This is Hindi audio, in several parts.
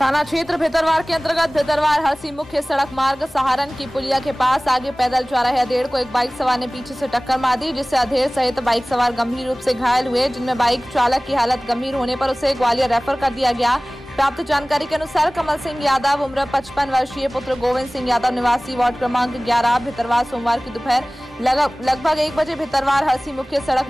थाना क्षेत्र भितरवार के अंतर्गत भितरवार हरसी मुख्य सड़क मार्ग सहारन की पुलिया के पास आगे पैदल जा रहे अधेड़ को एक बाइक सवार ने पीछे से टक्कर मार दी, जिससे अधेड़ सहित बाइक सवार गंभीर रूप से घायल हुए, जिनमें बाइक चालक की हालत गंभीर होने पर उसे ग्वालियर रेफर कर दिया गया। प्राप्त जानकारी के अनुसार कमल सिंह यादव उम्र 55 वर्षीय पुत्र गोविंद सिंह यादव निवासी वार्ड क्रमांक 11 भितरवार सोमवार की दोपहर लग- लगभग एक बजे भितरवार हरसी मुख्य सड़क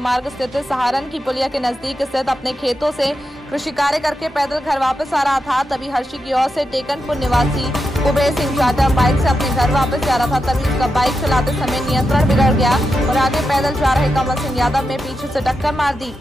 मार्ग स्थित सहारन की पुलिया के नज़दीक स्थित अपने खेतों से कृषि कार्य करके पैदल घर वापस आ रहा था, तभी हर्षी की ओर से टेकनपुर निवासी कुबेर सिंह यादव बाइक से अपने घर वापस जा रहा था, तभी उसका बाइक चलाते समय नियंत्रण बिगड़ गया और आगे पैदल जा रहे कमल सिंह यादव ने पीछे से टक्कर मार दी।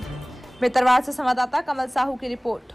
भितरवार से संवाददाता कमल साहू की रिपोर्ट।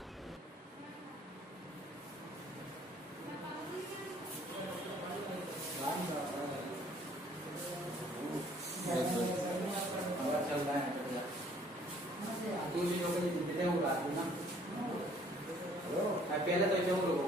પહેલે તો જવું લોકો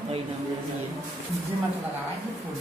કઈ નામ બોલીએ જેમાં થોડા લાવાય છે ફૂલ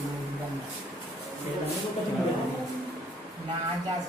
ના જાસ